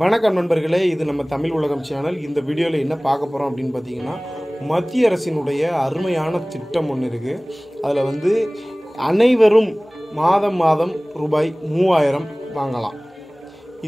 வணக்கம் நண்பர்களே இது நம்ம தமிழ் உலகம் சேனல் இந்த வீடியோவில் என்ன பார்க்க போகிறோம் அப்படின்னு பார்த்தீங்கன்னா மத்திய அரசினுடைய அருமையான திட்டம் ஒன்று இருக்குது அதில் வந்து அனைவரும் மாதம் மாதம் ரூபாய் மூவாயிரம் வாங்கலாம்.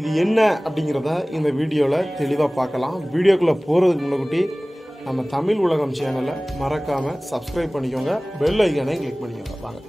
இது என்ன அப்படிங்கிறத இந்த வீடியோவில் தெளிவாக பார்க்கலாம். வீடியோக்குள்ளே போகிறதுக்கு முன்னாடி நம்ம தமிழ் உலகம் சேனலை மறக்காமல் சப்ஸ்கிரைப் பண்ணிக்கோங்க. பெல் ஐக்கானை கிளிக் பண்ணிக்கோங்க. வாங்க.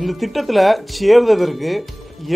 இந்த திட்டத்தில் சேர்ந்ததற்கு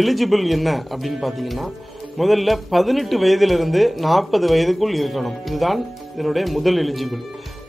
எலிஜிபிள் என்ன அப்படின்னு பார்த்தீங்கன்னா முதல்ல பதினெட்டு வயதிலிருந்து நாற்பது வயதுக்குள் இருக்கணும். இதுதான் இதனுடைய முதல் எலிஜிபிள்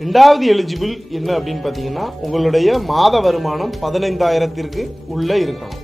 ரெண்டாவது எலிஜிபிள் என்ன அப்படின்னு பார்த்தீங்கன்னா உங்களுடைய மாத வருமானம் பதினைந்தாயிரத்திற்கு உள்ளே இருக்கணும்.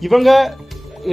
இவங்க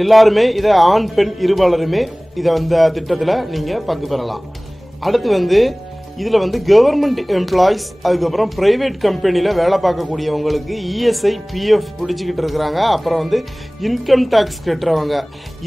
எல்லாருமே இதை ஆண் பெண் இருபாலருமே இதை அந்த திட்டத்தில் நீங்கள் பங்கு பெறலாம். அடுத்து வந்து இதில் வந்து கவர்மெண்ட் எம்ப்ளாயிஸ் அதுக்கப்புறம் ப்ரைவேட் கம்பெனியில் வேலை பார்க்கக்கூடியவங்களுக்கு இஎஸ்ஐ பிஎஃப் பிடிச்சிக்கிட்டு இருக்கிறாங்க. அப்புறம் வந்து இன்கம் டேக்ஸ் கட்டுறவங்க.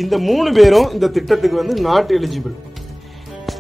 இந்த மூணு பேரும் இந்த திட்டத்துக்கு வந்து நாட் எலிஜிபிள்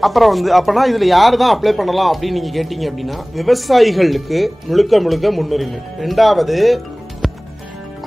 அப்புறம் வந்து அப்போனா இதில் யார் தான் அப்ளை பண்ணலாம் அப்படின்னு நீங்கள் கேட்டிங்க அப்படின்னா விவசாயிகளுக்கு முழுக்க முழுக்க முன்னுரிமை. ரெண்டாவது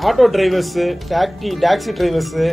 ஆட்டோ டிரைவர்ஸு டாக்டி டாக்ஸி டிரைவர்ஸு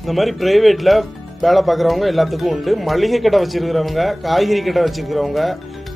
இந்த மாதிரி ப்ரைவேட்டில் வேலை பார்க்குறவங்க எல்லாத்துக்கும் உண்டு. மளிகை கடை வச்சுருக்கிறவங்க காய்கறி கடை வச்சுருக்கிறவங்க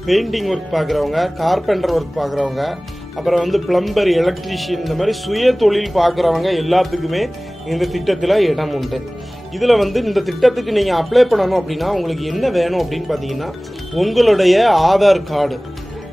பெயிண்டிங் ஒர்க் பார்க்குறவங்க கார்பெண்டர் ஒர்க் பார்க்குறவங்க அப்புறம் வந்து பிளம்பர் எலக்ட்ரீஷியன் இந்த மாதிரி சுய தொழில் பார்க்குறவங்க எல்லாத்துக்குமே இந்த திட்டத்தில் இடம் உண்டு. இதில் வந்து இந்த திட்டத்துக்கு நீங்கள் அப்ளை பண்ணணும் அப்படின்னா உங்களுக்கு என்ன வேணும் அப்படின்னு பார்த்தீங்கன்னா உங்களுடைய ஆதார் கார்டு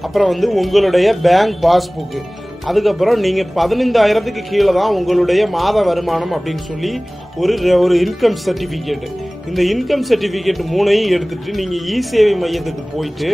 அப்புறம் வந்து உங்களுடைய பேங்க் பாஸ்புக்கு அதுக்கப்புறம் நீங்கள் பதினைந்தாயிரத்துக்கு கீழே தான் உங்களுடைய மாத வருமானம் அப்படின்னு சொல்லி ஒரு ஒரு இன்கம் சர்டிஃபிகேட்டு இந்த இன்கம் சர்டிஃபிகேட் மூணையும் எடுத்துட்டு நீங்கள் இ சேவை மையத்துக்கு போயிட்டு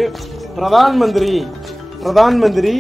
பிரதான் மந்திரி பிரதான் மந்திரி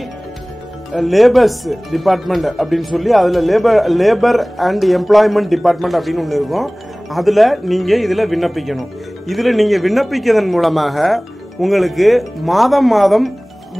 லேபர்ஸ் டிபார்ட்மெண்ட் அப்படின்னு சொல்லி அதில் labour labour and employment department அப்படின்னு ஒன்று இருக்கும். அதில் நீங்கள் இதில் விண்ணப்பிக்கணும். இதில் நீங்கள் விண்ணப்பிக்கிறதன் மூலமாக உங்களுக்கு மாதம் மாதம்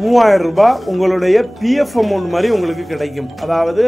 மூவாயிரம் ரூபாய் உங்களுடைய பிஎஃப் அமௌண்ட் மாதிரி உங்களுக்கு கிடைக்கும். அதாவது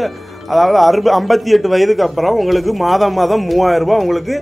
அதாவது அறுப ஐம்பத்தி எட்டு வயதுக்கு அப்புறம் உங்களுக்கு மாதம் மாதம் மூவாயிரம் ரூபாய் உங்களுக்கு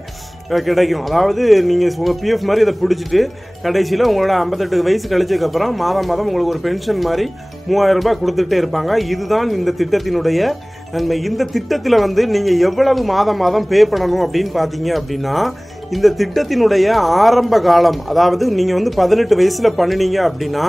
கிடைக்கும். அதாவது நீங்கள் உங்கள் பிஎஃப் மாதிரி இதை பிடிச்சிட்டு கடைசியில் உங்களோட ஐம்பத்தெட்டு வயசு கழிச்சதுக்கப்புறம் மாதம் மாதம் உங்களுக்கு ஒரு பென்ஷன் மாதிரி மூவாயிரம் ரூபாய் கொடுத்துட்டே இருப்பாங்க. இதுதான் இந்த திட்டத்தினுடைய நன்மை. இந்த திட்டத்தில் வந்து நீங்கள் எவ்வளவு மாதம் மாதம் பே பண்ணணும் அப்படின்னு பார்த்தீங்க அப்படின்னா இந்த திட்டத்தினுடைய ஆரம்ப காலம் அதாவது நீங்கள் வந்து பதினெட்டு வயசில் பண்ணினீங்க அப்படின்னா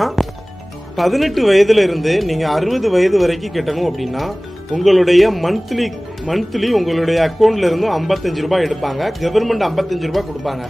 பதினெட்டு வயதுல இருந்து நீங்க அறுபது வயது வரைக்கும் கட்டணும் அப்படின்னா உங்களுடைய மந்த்லி மந்த்லி உங்களுடைய அக்கௌண்ட்ல இருந்து ஐம்பத்தஞ்சு ரூபாய் எடுப்பாங்க. கவர்மெண்ட் ஐம்பத்தஞ்சு ரூபாய் கொடுப்பாங்க.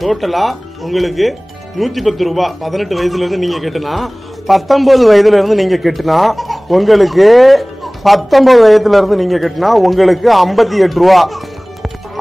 டோட்டலா உங்களுக்கு நூத்தி பத்து ரூபாய் பதினெட்டு வயசுல இருந்து நீங்க கட்டினா பத்தொன்பது வயதுல இருந்து நீங்க கட்டினா உங்களுக்கு பத்தொன்பது வயதுல இருந்து நீங்க கட்டினா உங்களுக்கு ஐம்பத்தி எட்டு ரூபா.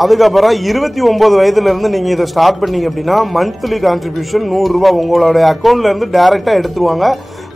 அதுக்கப்புறம் இருபத்தி ஒன்பது வயதுலேருந்து நீங்கள் இதை ஸ்டார்ட் பண்ணீங்க அப்படின்னா மந்த்லி கான்ட்ரிபியூஷன் நூறுரூவா உங்களுடைய அக்கௌண்ட்லேருந்து டேரெக்டாக எடுத்துருவாங்க.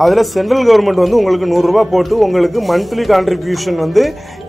அதில் சென்ட்ரல் கவர்மெண்ட் வந்து உங்களுக்கு நூறுரூபா போட்டு உங்களுக்கு மந்த்லி கான்ட்ரிபியூஷன் வந்து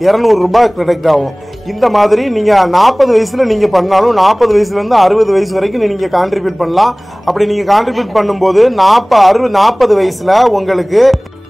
இரநூறுபா கிரெடிட் ஆகும். இந்த மாதிரி நீங்கள் நாற்பது வயசில் நீங்கள் பண்ணாலும் நாற்பது வயசுலேருந்து அறுபது வயசு வரைக்கும் நீங்கள் கான்ட்ரிபியூட் பண்ணலாம். அப்படி நீங்கள் கான்ட்ரிபியூட் பண்ணும்போது நாற்பது அறுபது நாற்பது வயசில் உங்களுக்கு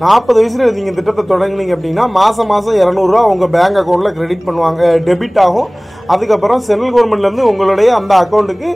நாற்பது வயசில் நீங்கள் திட்டத்தை தொடங்குனீங்க அப்படின்னா மாதம் மாதம் இரநூறுவா உங்கள் பேங்க் அக்கௌண்ட்டில் கிரெடிட் பண்ணுவாங்க டெபிட் ஆகும். அதுக்கப்புறம் சென்ட்ரல் கவர்மெண்ட்லேருந்து உங்களுடைய அந்த அக்கௌண்ட்டுக்கு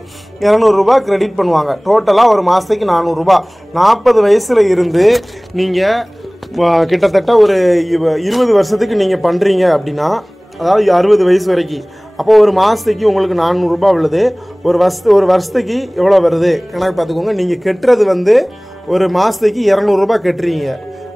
இரநூறுபா கிரெடிட் பண்ணுவாங்க. டோட்டலாக ஒரு மாதத்துக்கு நானூறுரூபா நாற்பது வயசில் இருந்து நீங்கள் கிட்டத்தட்ட ஒரு இருபது வருஷத்துக்கு நீங்கள் பண்ணுறீங்க அப்படின்னா அதாவது அறுபது வயசு வரைக்கும் அப்போ ஒரு மாதத்துக்கு உங்களுக்கு நானூறுரூபா உள்ளது. ஒரு வருஷத்து ஒரு வருஷத்துக்கு எவ்வளோ வருது? கணக்கு பார்த்துக்கோங்க. நீங்கள் கட்டுறது வந்து ஒரு மாதத்துக்கு இரநூறுபா கட்டுறீங்க.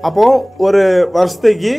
அப்போது ஒரு வருஷத்துக்கு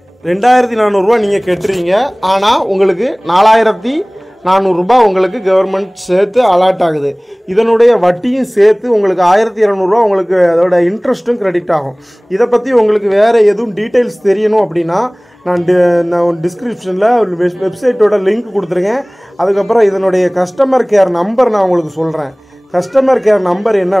ரெண்டாயிரத்தி நானூறுரூவா நீங்கள் கட்டுறீங்க ஆனால் உங்களுக்கு நாலாயிரத்தி நானூறுரூபா உங்களுக்கு கவர்மெண்ட் சேர்த்து அலாட் ஆகுது. இதனுடைய வட்டியும் சேர்த்து உங்களுக்கு ஆயிரத்தி இரநூறுவா உங்களுக்கு அதோட இன்ட்ரெஸ்ட்டும் கிரெடிட் ஆகும். இதை பற்றி உங்களுக்கு வேறு எதுவும் டீட்டெயில்ஸ் தெரியணும் அப்படின்னா நான் டி- நான் டிஸ்கிரிப்ஷனில் வெப்சைட்டோட லிங்க் கொடுத்துருக்கேன். அதுக்கப்புறம் இதனுடைய கஸ்டமர் கேர் நம்பர் நான் உங்களுக்கு சொல்கிறேன் கஸ்டமர் கேர் நம்பர் என்ன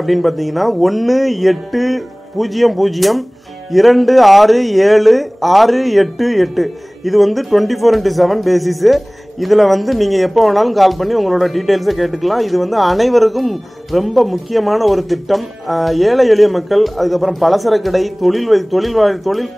அப்படின்னு பார்த்தீங்கன்னா ஒன்று எட்டு பூஜ்ஜியம் பூஜ்ஜியம் இரண்டு ஆறு ஏழு ஆறு எட்டு எட்டு. இது வந்து twenty four into seven basis இதில் வந்து நீங்கள் எப்போ வேணாலும் கால் பண்ணி உங்களோட டீட்டெயில்ஸை கேட்டுக்கலாம். இது வந்து அனைவருக்கும் ரொம்ப முக்கியமான ஒரு திட்டம். ஏழை எளிய மக்கள் அதுக்கப்புறம் பலசரக்கடை தொழில் வை- தொழில் வா- தொழில்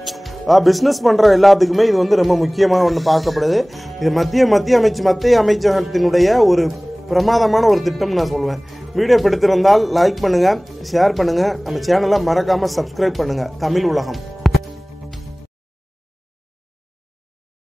பிஸ்னஸ் பண்ணுற எல்லாத்துக்குமே இது வந்து ரொம்ப முக்கியமாக ஒன்று பார்க்கப்படுது. இது மத்திய மத்திய அமைச்சு மத்திய அமைச்சகத்தினுடைய ஒரு பிரமாதமான ஒரு திட்டம் நான் சொல்லுவேன் வீடியோ பிடித்திருந்தால் லைக் பண்ணுங்கள் ஷேர் பண்ணுங்கள் நம்ம சேனலை மறக்காமல் சப்ஸ்கிரைப் பண்ணுங்கள் தமிழ் உலகம்.